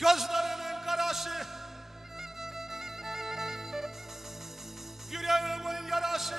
Gözlerimin karası Yüreğimin yarası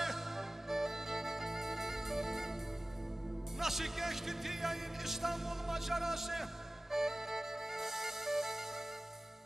Nasıl geçti diyeyim İstanbul macerası.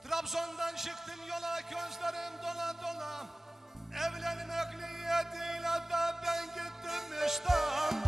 Trabzon'dan çıktım yola gözlerim dola dola. Evlenmek niyetiyle de ben gittim İstanbul'a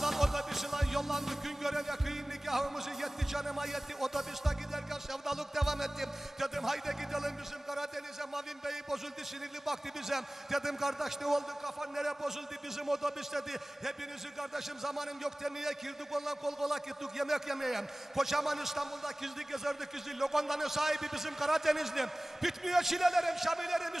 Kardan otobüsüne yollandık gün görene kıyım nikahımızı yetti canıma yetti. Otobüste giderken sevdalık devam ettim Dedim haydi gidelim bizim Karadeniz'e. Mavin Bey bozuldu sinirli baktı bize. Dedim kardeş ne oldu? Kafan nere bozuldu? Bizim otobüs dedi Hepinizi kardeşim zamanım yok demeye girdik? Onunla kol kola gittik yemek yemeye. Kocaman İstanbul'da gizli gezerdik gizli Lokandanın sahibi bizim Karadenizli. Bitmiyor çilelerim şabilerimi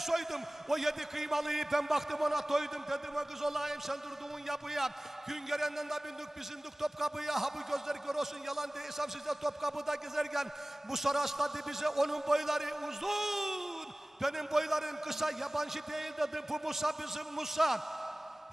soydum. O yedi kıymalıyı ben baktım ona doydum Dedim o kız olayım sen durduğun yapıya. Gün gelenden de bindik bizindik Topkapı'ya Ha bu gözler kör olsun yalan değilsem size Topkapı'da gezerken Bu sarasladı bize onun boyları uzun. Benim boylarım kısa yabancı değil dedi bu Musa bizim Musa.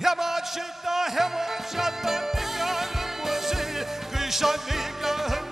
Hem açıkta hem aşağıda nikahımızı Kıysa nikahımızı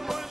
kıysam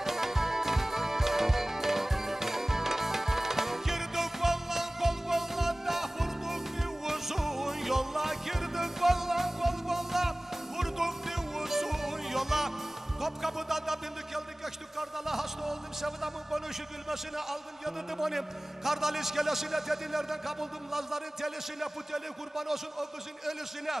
sevdamın konuşu gülmesine aldım yedirdim onu. Kardal iskelesine dedilerden kabuldum Lazların telisine bu teli kurban olsun o kızın ölüsüne.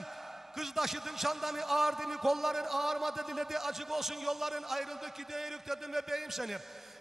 Kız taşıdın çandanı ağırdını kolların ağırmadı diledi açık olsun yolların ayrıldık gideyirik dedim bebeğim seni.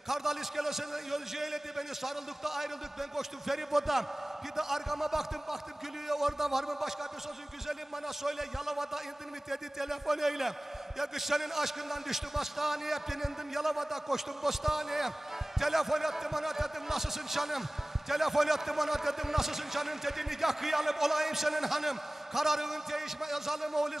Kardal iskelesine yolcu eyledi beni sarıldık da ayrıldık ben koştum feribota Bir de arkama baktım baktım gülüyor. Orada var mı başka bir sözün? Güzelim bana söyle Yalova'da indin mi dedi telefon eyle. Ya kız senin aşkından düştüm hastaneye ben indim. Yalova'da koştum bostaneye Telefon ettim ona dedim nasılsın canım? Telefon ettim ona dedim nasılsın canım? Dedi nikah kıyalım olayım senin hanım. Kararın değişme yazalım oğlu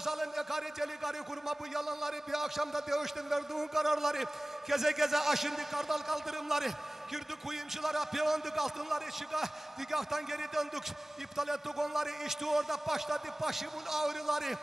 zalım. E karı deli karı kurma bu yalanları bir akşamda değiştin verdiğin kararları. Geze geze aşındı kardal kaldırımları Girdik kuyumculara piyondik altınları çıka Nikahtan geri döndük. İptal ettik onları işte orada başladı başımın ağrıları.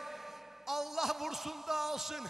Allah vursun da alsın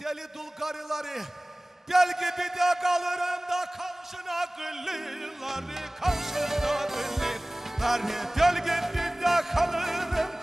deli dul karıları Gel gibi de kalırım da kalsın akıllıları Kalsın akıllıları Gel gibi de kalırım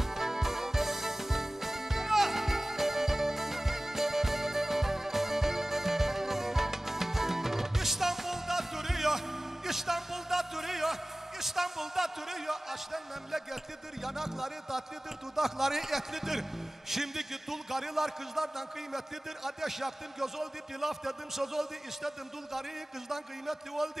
İstanbul'da duruyor, İstanbul'da duruyor. Aslen memleketlidir yanakları tatlıdır dudakları etlidir. Şimdiki dul karılar kızlardan kıymetlidir. Ateş yaktım göz oldu pilav dedim söz oldu. İstedim dul karıyı kızdan kıymetli oldu.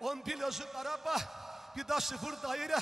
On bilezik araba bir de sıfır daire.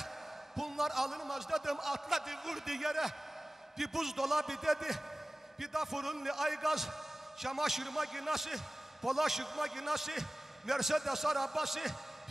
Bunlar alınmaz dedim atladı vurdu yere. Bir buzdolabı dedi bir de fırınlı aygaz. Çamaşır makinesi bulaşık makinesi Mercedes arabası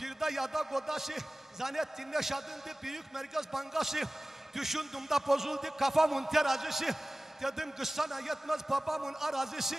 bir de yada kodası zannettin yaşadığında büyük merkez bankası düşündüm de bozuldu kafamın terazisi dedim kız sana yetmez babamın arazisi.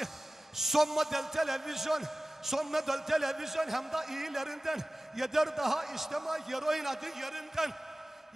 Son model televizyon son model televizyon hem de iyilerinden. Yeder daha isteme yer oynadı yerinden.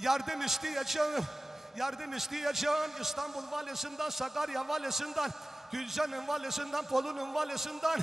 Yardım isteyeceğim yardım isteyeceğim. İstanbul valisinden Sakarya valisinden Düzce'nin valisinden Polu'nun valisinden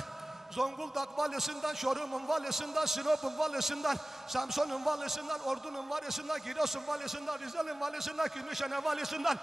Zonguldak valisinden, Çorum'un valisinden, Sinop'un valisinden, Samsun'un valisinden, Ordu'nun valisinden, Giresun valisinden, Rize'nin valisinden, Gümüşhane valisinden,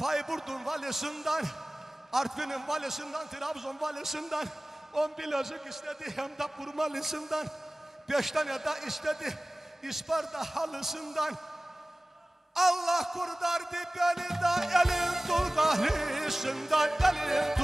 Bayburt'un valisinden, Artvin'in valisinden, Trabzon valisinden, on bilezik istedi hem de kurmalısından, beş istedi İsparta halısından. Allah kurtardı beni de elin dulgarısından, elin dulgarısından Allah kurtardı